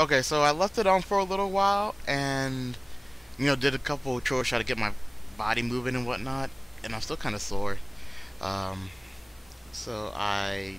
Okay, so I left it on for a little while and, you know, did a couple of chores, try to get my body moving and whatnot, and I'm still kind of sore. Um, so I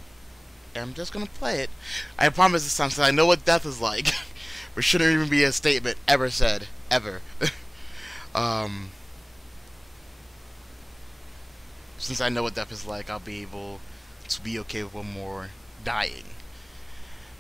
am just gonna play it. I promise this time, since I know what death is like, which shouldn't even be a statement ever said, ever. um, since I know what death is like, I'll be able to be okay with one more dying.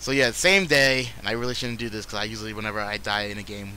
So yeah, same day, and I really shouldn't do this because I usually, whenever I die in a game,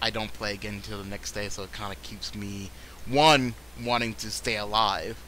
I don't play again until the next day, so it kind of keeps me, one, wanting to stay alive,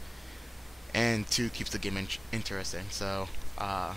and two, keeps the game in interesting. So, uh,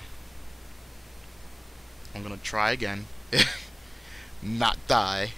I'm gonna try again, not die,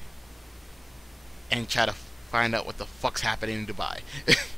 and try to find out what the fuck's happening in Dubai.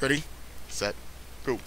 Ready? Set. Go. You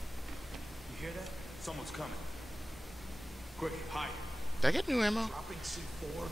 hear that? Someone's coming. Quick, hide. Did I get new ammo? Dropping C4?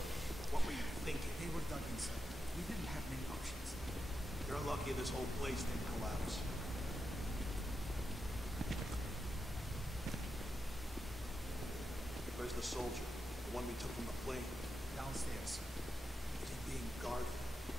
What were you thinking? They were dug inside. We didn't have many options. You're lucky this whole place didn't collapse. Where's the soldier? The one we took from the plane? Downstairs. Is he being guarded?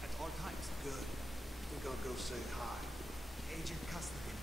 At all times. Good. I think I'll go say hi. Agent Costigan.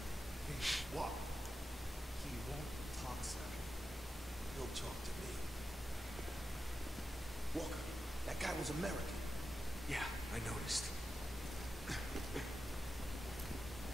What? He won't talk, sir. He'll talk to me. Walker, that was American. Yeah, I noticed.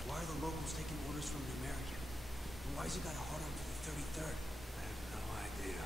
Why are the locals taking orders from an American? And why has he got a hard on for the 33rd? I have no idea.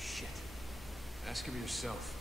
Shit. Ask him yourself.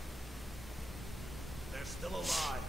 They're still alive.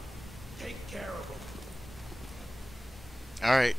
Take care of them. Alright.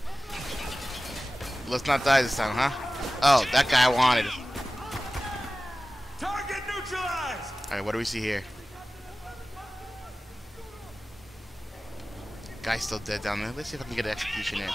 Let's not die this time, huh? Oh, that guy I wanted. Target neutralized! Alright, what do we see here? Guy's still dead down there. Let's see if I can get an execution in.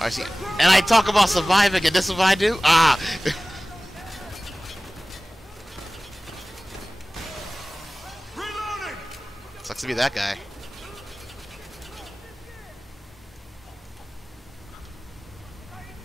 I see. And I talk about surviving, and this is what I do? Ah! Sucks to be that guy.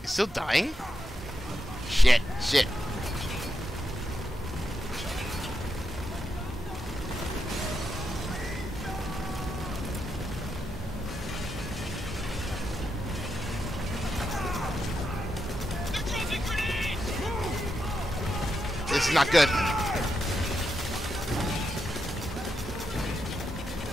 He's still dying? Shit, shit. This is not good.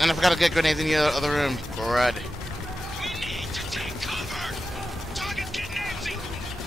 And I forgot to get grenades in the other room. Crud.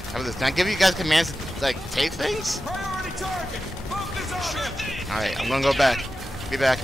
How about this? Can I give you guys commands to, like, take things? Priority target! Focus! Alright, I'm gonna go back. Be back.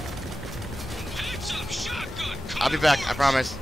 I'll be back, I promise.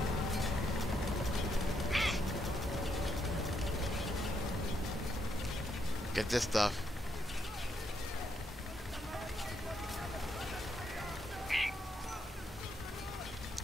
Get this stuff.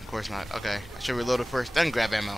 Of course not. Okay. I should reload it first, then grab ammo.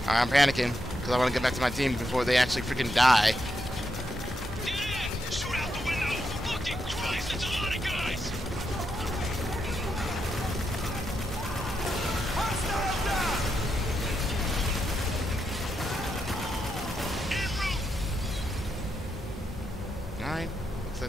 Alright, I'm panicking. Because I want to get back to my team before they actually freaking die.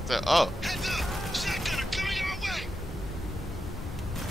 Looks like the. Oh,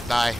die.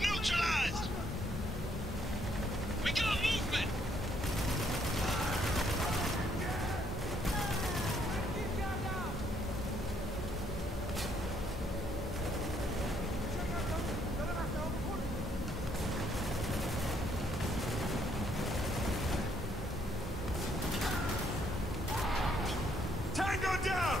Tango down!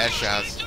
Headshots.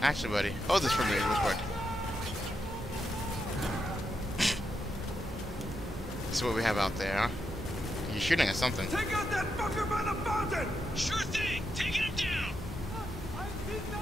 Actually, buddy, hold this for me real quick. see what we have out there, huh? You're shooting at something. Take out that fucker by the fountain! Sure thing. Taking him down. Fire in the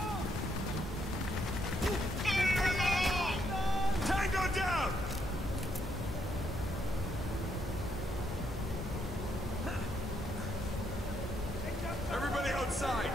hole! Tango down! Everybody outside!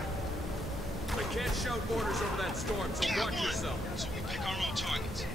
We can't shout orders over that storm, so Got watch one. yourself. So we pick our own targets.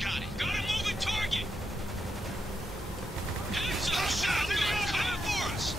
Got it. Got a moving target. Heads up, shotgun. Coming for us.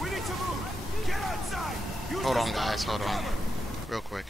We need to move! Get outside! Use Hold on, guys. Hold on. Real quick.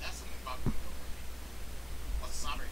That's something about Oh, sorry.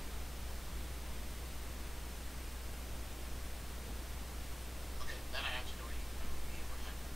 Okay, that I actually don't even know what happened.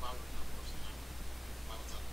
Why would we not post that? Why, what's up?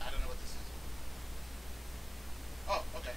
I don't know what this is. Oh, okay.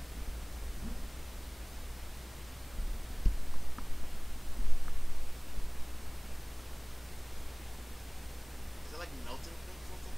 Is it like melting things or something?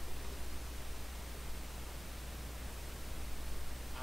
Uh,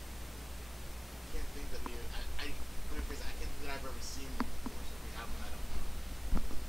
I can't think that we. I, I, let me phrase it, I can't think that I've ever seen one before, so if we have one, I don't know.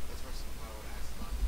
That's first of all, I would ask about it.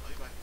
I'll be back.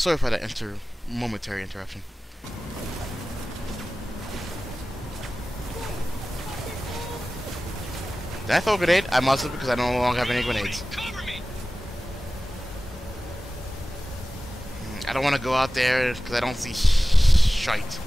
Sorry for that inter momentary interruption. Did I throw a grenade? I must have because I no longer have any grenades. Cover me. Mm, I don't want to go out there because I don't see shite.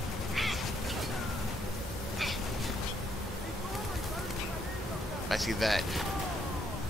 I see that.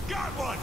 Got one!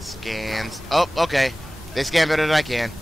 Scans. Oh, okay. They scan better than I can.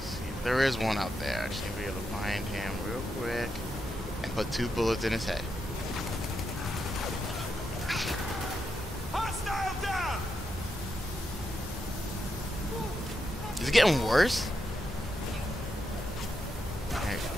See, if There is one out there. I to be able to find him real quick and put two bullets in his head. Hostile down! Is it getting worse?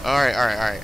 Alright, alright, alright,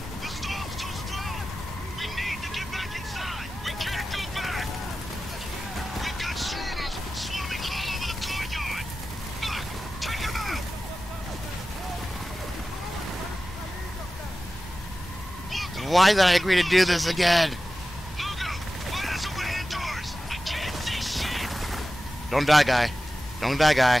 Why did I agree to do this again? Lugo, find us a way indoors. I can't see shit. Don't die, guy. Don't die, guy.